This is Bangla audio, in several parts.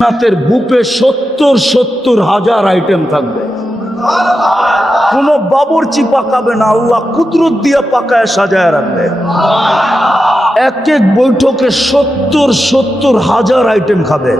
জান্নাতের বুপে সত্তর সত্তর হাজার আইটেম থাকবে। কোনো বাবরচি পাকাবে না, আল্লাহ কুদরত দিয়ে পাকায় সাজায় রাখবে। এক এক বৈঠকে সত্তর সত্তর হাজার আইটেম খাবে।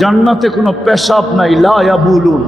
জান্নাতে কোনো পেশাব নাই, লা ইয়াবুলুন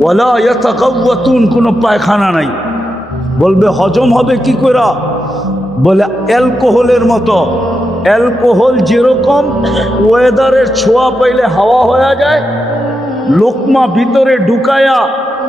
ওয়ালা ইয়াতাকাওয়াতুন, কোনো পায়খানা নাই। বলবে, হজম হবে কি করে বলে, অ্যালকোহলের মতো। অ্যালকোহল যেরকম ওয়েদারের ছোঁয়া পাইলে হাওয়া হয়ে যায়, লোকমা ভিতরে ঢুকায়া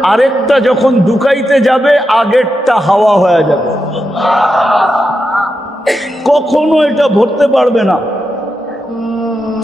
আরেকটা যখন ঢুকাইতে যাবে, আগেরটা হাওয়া হয়ে যাবে। কখনো এটা ভরতে পারবে না।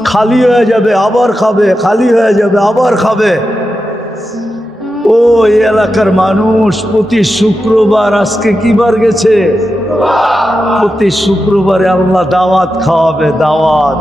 খালি হয়ে যাবে, আবার খাবে, খালি হয়ে যাবে, আবার খাবে। ও এলাকার মানুষ প্রতি শুক্রবার আজকে কি বার গেছে? প্রতি শুক্রবারে আল্লাহ দাওয়াত খাওয়াবে, দাওয়াত।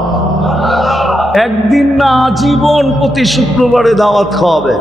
একদিন না আজীবন প্রতি শুক্রবারে দাওয়াত খাওয়াবে।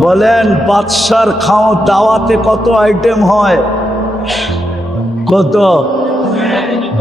বলেন, বাদশার খাও দাওয়াতে কত আইটেম হয়? কত?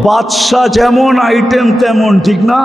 বাদশাহ যেমন আইটেম তেমন, ঠিক না?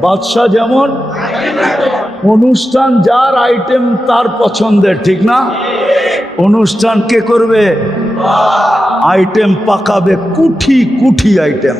বাদশাহ যেমন অনুষ্ঠান, যার আইটেম তার পছন্দের, ঠিক না? অনুষ্ঠান কে করবে? আইটেম পাকাবে কুঠি কুঠি আইটেম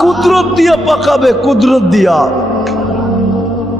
কুদরত দিয়া পাকাবে, কুদরত দিয়া।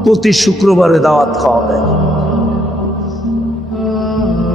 প্রতি শুক্রবারে দাওয়াত খাওয়াবে।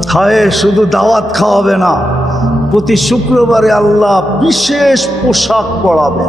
খায়ে শুধু দাওয়াত খাওয়াবে না, প্রতি শুক্রবারে আল্লাহ বিশেষ পোশাক পরাবে।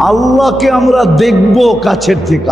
আল্লাহকে আমরা দেখব কাছের থেকে।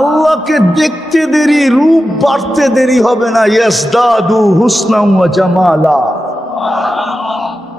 আল্লাহকে দেখতে দেরি, রূপ বাড়তে দেরি হবে না। ইয়াস দাদু হুসনাম জামালা।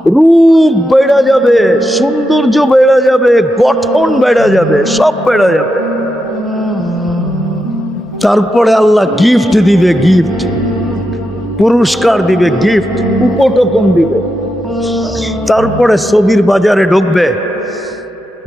রূপ বেড়া যাবে, সৌন্দর্য বেড়া যাবে, গঠন বেড়া যাবে, সব বেড়া যাবে। তারপরে আল্লাহ গিফট দিবে গিফট পুরস্কার দিবে গিফট উপটকম দিবে। তারপরে ছবির বাজারে ঢুকবে।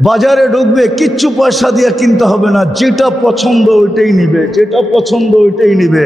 বাজারে ঢুকবে, কিচ্ছু পয়সা দিয়ে কিনতে হবে না, যেটা পছন্দ ওইটাই নিবে, যেটা পছন্দ ওইটাই নিবে।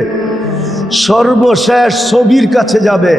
সর্বশেষ ছবির কাছে যাবে,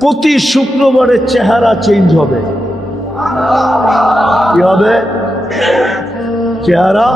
প্রতি শুক্রবারে চেহারা চেঞ্জ হবে। কি হবে? চেহারা?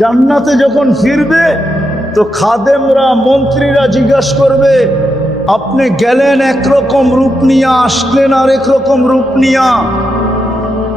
জান্নাতে যখন ফিরবে, তো খাদেমরা, মন্ত্রীরা জিজ্ঞাসা করবে, আপনি গেলেন একরকম রূপ নিয়া, আসলেন আরেক রকম রূপ নিয়া?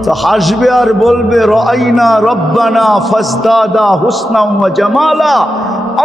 তো হাসবে আর বলবে রাইনা রব্বানা ফসদাদা হুসনাম ওয়া জামালা।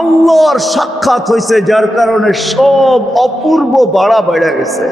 আল্লাহর সাক্ষাৎ হয়েছে যার কারণে সব অপূর্ব বাড়া বেড়ে গেছে।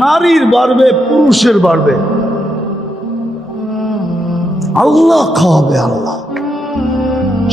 নারীর বাড়বে, পুরুষের বাড়বে। আল্লাহ খাওয়াবে আল্লাহ।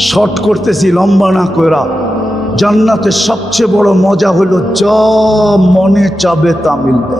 শর্ট করতেছি, লম্বা না করা জান্নাতের সবচেয়ে বড় মজা হলো যা মনে চাবে তা মিলবে।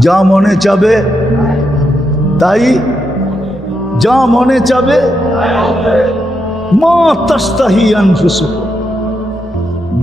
যা মনে চাবে তাই, যা মনে চাবে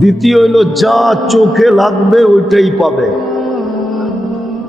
দ্বিতীয় হইল, যা চোখে লাগবে ওইটাই পাবে।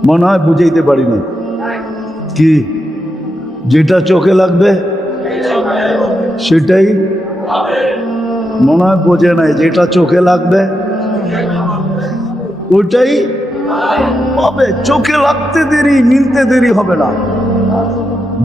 মনে হয় বুঝাইতে পারিনি কি? যেটা চোখে লাগবে, সেটাই মনে হয় বোঝে নাই। যেটা চোখে লাগবে, ওইটাই পাবে চোখে লাগতে দেরি, মিলতে দেরি হবে না।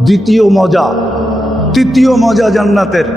দ্বিতীয় মজা, তৃতীয় মজা জান্নাতের।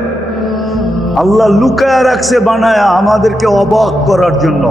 আল্লাহ লুকায়া রাখছে, বানায়া আমাদেরকে অবাক করার জন্য।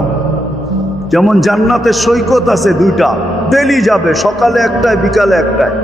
যেমন জান্নাতের সৈকত আছে দুইটা ডেলি যাবে, সকালে একটায়, বিকালে একটায়।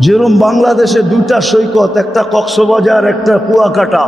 যেরকম বাংলাদেশে দুইটা সৈকত, একটা কক্সবাজার, একটা কুয়াকাটা,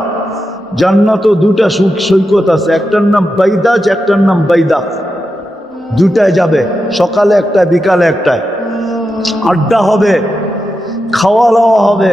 জান্নাতও দুটা সৈকত আছে। একটার নাম বাইদাজ, একটার নাম বাইদাক দুটায় যাবে, সকালে একটায়, বিকালে একটায়। আড্ডা হবে খাওয়া দাওয়া হবে,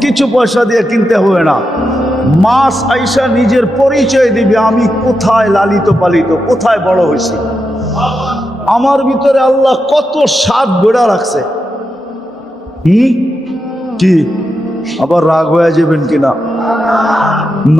কিছু পয়সা দিয়ে কিনতে হবে না। মাস আইসা নিজের পরিচয় দিবে, আমি কোথায় লালিত পালিত, কোথায় বড় হয়েছি। আমার ভিতরে আল্লাহ কত স্বাদ বেড়া রাখছে। হুম কি? আবার রাগ হয়ে যাবেন কিনা?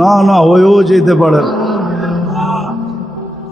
না না, হয়েও যেতে পারেন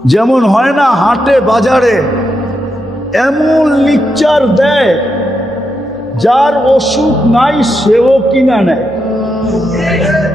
যেমন হয় না হাটে, বাজারে, এমন লিকচার দেয়, যার অসুখ নাই, সেও কিনা নেয়।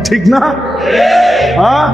ঠিক না? হ্যাঁ?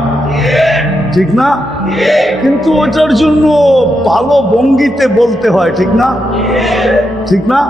ঠিক না? কিন্তু ওটার জন্য ভালো ভঙ্গিতে বলতে হয়, ঠিক না? ঠিক না?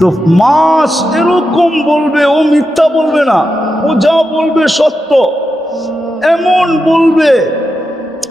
তো মাস এরকম বলবে, ও মিথ্যা বলবে না, ও যা বলবে সত্য, এমন বলবে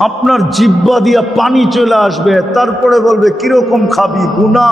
আপনার জিব্বা দিয়া পানি চলে আসবে, তারপরে বলবে, কীরকম খাবি? গুনা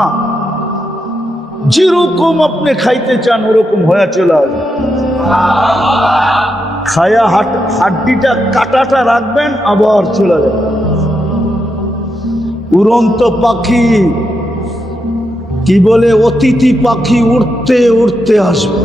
যেরকম আপনি খাইতে চান, ওরকম হয়ে চলে আসবে। খায়া হাট, হাড্ডিটা, কাটাটা রাখবেন, আবার চলে যাবে। উড়ন্ত পাখি, কি বলে, অতিথি পাখি উড়তে উড়তে আসবে।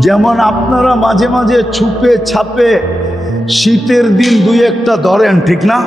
যেমন আপনারা মাঝে মাঝে ছুপে, ছাপে শীতের দিন দুই একটা ধরেন, ঠিক না?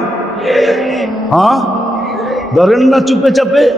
হ্যাঁ? ধরেন না চুপে চাপে?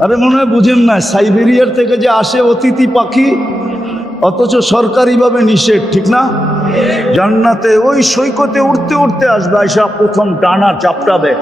আরে মনে হয় বুঝেন না, সাইবেরিয়ার থেকে যে আসে অতিথি পাখি, অথচ সরকারিভাবে নিষেধ, ঠিক না? জান্নাতে ওই সৈকতে উঠতে উঠতে আসবে, আইসা প্রথম ডানা চাপটাবে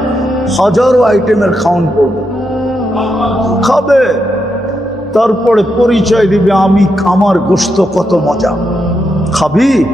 হাজারো আইটেমের খাওয়ান করবে খাবে। তারপরে পরিচয় দিবে, আমি, আমার গোস্ত কত মজা। খাবি?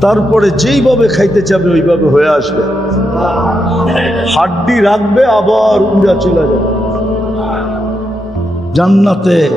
তারপরে যেইভাবে খাইতে চাবে, ওইভাবে হয়ে আসবে। হাড্ডি রাখবে, আবার উড়া চলে যাবে। জান্নাতে।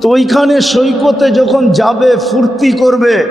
তো ওইখানে সৈকতে যখন যাবে, ফুর্তি করবে,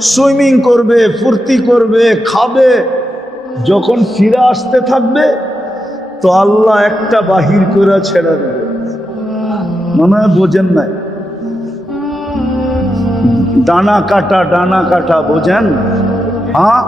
সুইমিং করবে, ফুর্তি করবে, খাবে, যখন ফিরে আসতে থাকবে, তো আল্লাহ একটা বাহির করে ছেড়ে দেবে। মনে হয় বোঝেন নাই? ডানা কাটা ডানা কাটা, বোঝেন? হ্যাঁ?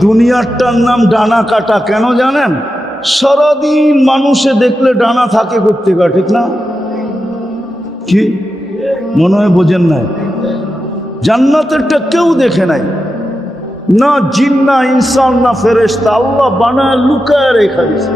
দুনিয়ারটার নাম ডানা কাটা, কেন জানেন? সারাদিন মানুষে দেখলে ডানা থাকে করতে ঠিক না? কি? মনে হয় বোঝেন নাই। জান্নাতেরটা কেউ দেখে নাই। না জিন, না ইনসান, না ফেরেস্তা আল্লাহ বানায় লুকায় রেখা দিছে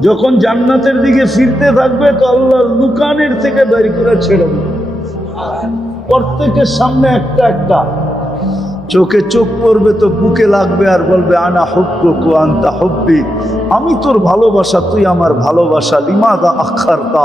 যখন জান্নাতের দিকে ফিরতে থাকবে, তো আল্লাহ লুকানের থেকে বের করে ছেড়ে দেবে। প্রত্যেকের সামনে একটা একটা। চোখে চোখ পড়বে তো বুকে লাগবে আর বলবে, আনা হব্বকু আন্তা হব্বি। আমি তোর ভালোবাসা, তুই আমার ভালোবাসা। লিমাদা আখার তা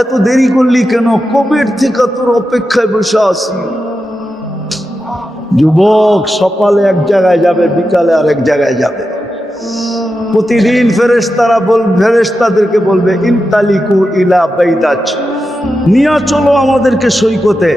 এত দেরি করলি কেন? কবের থেকে তোর অপেক্ষায় বসে আছি? যুবক সকালে এক জায়গায় যাবে, বিকালে আর এক জায়গায় যাবে। প্রতিদিন ফেরেশতারা বল, ফেরেশতাদেরকে বলবে, ইনতালিকু ইলা বাইদাচ নিয়া চলো আমাদেরকে সৈকতে।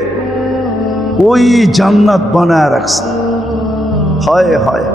ওই জান্নাত বানায় রাখছে। হয় হয়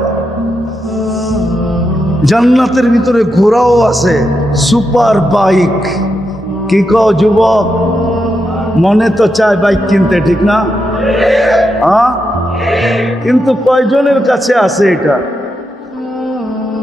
জান্নাতের ভিতরে ঘোড়াও আছে, সুপার বাইক। কি কও যুবক? মনে তো চায় বাইক কিনতে, ঠিক না? হ্যাঁ কিন্তু কয়জনের কাছে আছে এটা?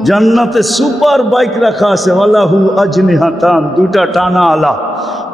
জান্নাতে সুপার বাইক রাখা আছে, আল্লাহু আজনি হাতান, দুইটা টানা আলা।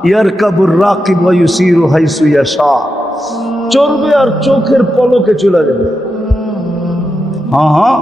ইয়ার কাবুর রাকিব ইউসিরু হাইসু ইয়াশা। চড়বে আর চোখের পলকে চলে যাবে। হ্যাঁ হ্যাঁ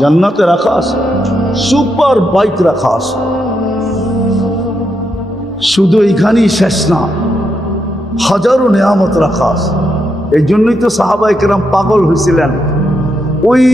জান্নাতে রাখা আছে। সুপার বাইক রাখা আছে। শুধু এইখানেই শেষ না, হাজারো নেয়ামত রাখা আছে। এই জন্যই তো সাহাবাই কেরাম পাগল হয়েছিলেন ওই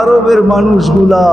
আরবের মানুষগুলা,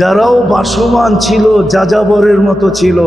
যারাও বাসমান ছিল, যাযাবরের মতো ছিল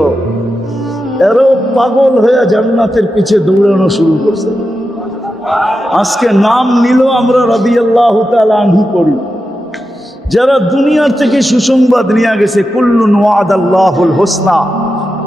এরাও পাগল হয়ে জান্নাতের পিছে দৌড়ানো শুরু করছে। আজকে নাম নিল আমরা রবি আল্লাহ আনহু করি যারা দুনিয়ার থেকে সুসংবাদ নিয়ে গেছে, কুল্লুন ওয়াদ আল্লাহুল হোসনা।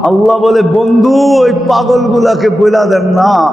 আল্লাহ বলে, বন্ধু, ওই পাগলগুলাকে বইলা দেন না।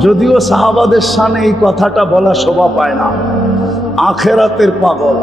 যদিও সাহাবাদের সামনে এই কথাটা বলা শোভা পায় না। আখেরাতের পাগল।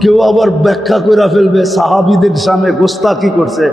কেউ আবার ব্যাখ্যা করে ফেলবে, সাহাবিদের সামনে গোস্তাকি করছে।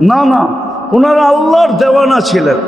না না ওনারা আল্লাহর দেওয়ানা ছিলেন,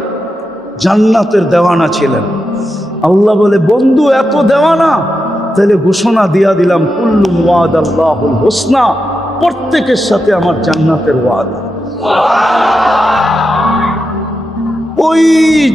জান্নাতের দেওয়ানা ছিলেন। আল্লাহ বলে, বন্ধু, এত দেওয়ানা? তাহলে ঘোষণা দিয়া দিলাম, কুল্লুম ওয়াদ আল্লাহুল হোসনা, প্রত্যেকের সাথে আমার জান্নাতের ওয়াদ। ওই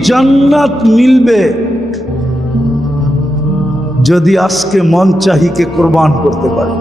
জান্নাত মিলবে যদি আজকে মন চাহিকে কোরবান করতে পারি,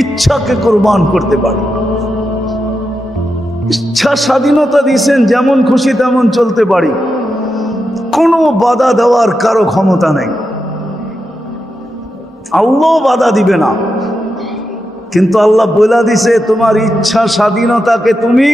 ইচ্ছাকে কোরবান করতে পারি। ইচ্ছা স্বাধীনতা দিয়েছেন, যেমন খুশি তেমন চলতে পারি। কোনো বাধা দেওয়ার কারও ক্ষমতা নেই। আল্লাহ বাধা দিবে না। কিন্তু আল্লাহ বলে দিছে, তোমার ইচ্ছা স্বাধীনতাকে তুমি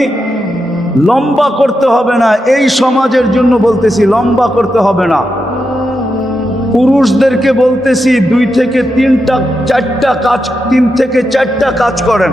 লম্বা করতে হবে না। এই সমাজের জন্য বলতেছি, লম্বা করতে হবে না। পুরুষদেরকে বলতেছি, দুই থেকে তিনটা, চারটা কাজ, তিন থেকে চারটা কাজ করেন।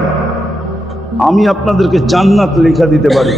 আমি আপনাদেরকে জান্নাত লেখা দিতে পারি।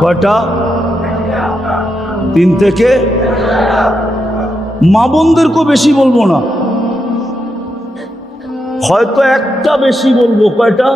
কয়টা? তিন থেকে? মা বোনদেরকেও বেশি বলব না। হয়তো একটা বেশি বলব, কয়টা?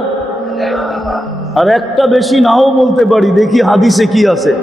আর একটা বেশি নাও বলতে পারি, দেখি হাদিসে কি আছে।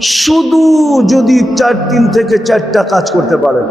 শুধু যদি চার, তিন থেকে চারটা কাজ করতে পারেন।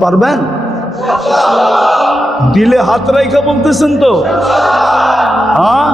পারবেন? দিলে হাত রাইখা বলতেছেন তো? হ্যাঁ?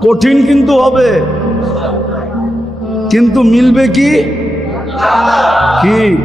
কঠিন কিন্তু হবে। কিন্তু মিলবে কি? কি?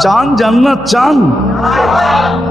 চান, জান্নাত চান?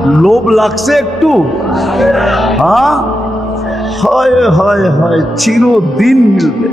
লোভ লাগছে একটু? হ্যাঁ? হয় হয় হয়, চিরদিন মিলবে।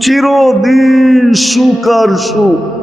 চিরদিন সুখ আর সুখ।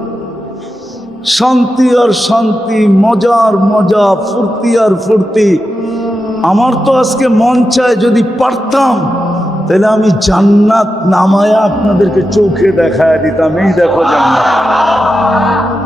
শান্তি আর শান্তি মজার মজা, ফুর্তি আর ফুর্তি। আমার তো আজকে মন চায় যদি পারতাম, তাহলে আমি জান্নাত নামায়া আপনাদেরকে চোখে দেখায় দিতাম। এই দেখো জান্নাত।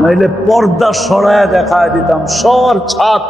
নাইলে পর্দা সরায় দেখায় দিতাম। সর ছাদ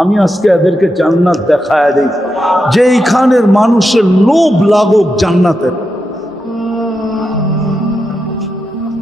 আমি আজকে এদেরকে জান্নাত দেখায় দিই। যে এইখানের মানুষের লোভ লাগুক জান্নাতের।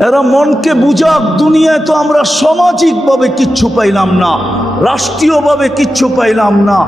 এরা মনকে বুঝাক, দুনিয়ায় তো আমরা সামাজিকভাবে কিচ্ছু পাইলাম না, রাষ্ট্রীয়ভাবে কিচ্ছু পাইলাম না,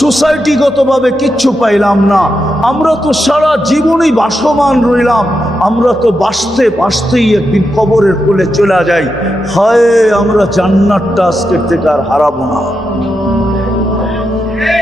সোসাইটিগতভাবে কিচ্ছু পাইলাম না। আমরা তো সারা জীবনই বাসমান রইলাম, আমরা তো বাঁচতে বাঁচতেই একদিন কবরের কোলে চলে যাই। হয়, আমরা জান্নাতটা আজকের থেকে আর হারাবো না।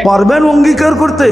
পারবেন অঙ্গীকার করতে?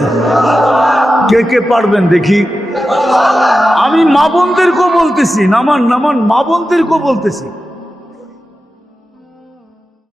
কে কে পারবেন দেখি। আমি মা বোনদেরকেও বলতেছি, নামান নামান, মা বোনদেরকেও বলতেছি।